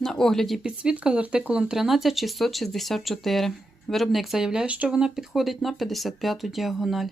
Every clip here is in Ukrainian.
На огляді підсвітка з артикулом 13664. Виробник заявляє, що вона підходить на 55-ту діагональ.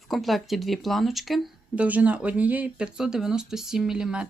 В комплекті дві планочки, довжина однієї 597 мм.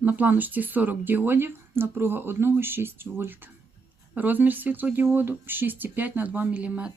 На планочці 40 діодів, напруга 1 6 вольт. Розмір світлодіоду 6,5 на 2 мм.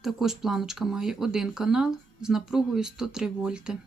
Також планочка має один канал з напругою 103 вольти.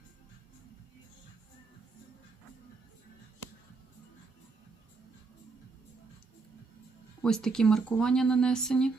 Ось такі маркування нанесені.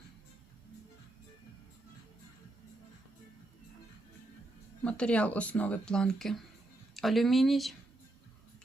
Матеріал основи планки. Алюміній,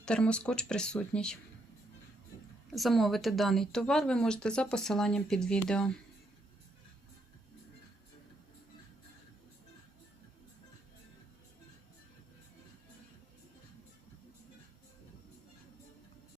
термоскоч присутній. Замовити даний товар ви можете за посиланням під відео.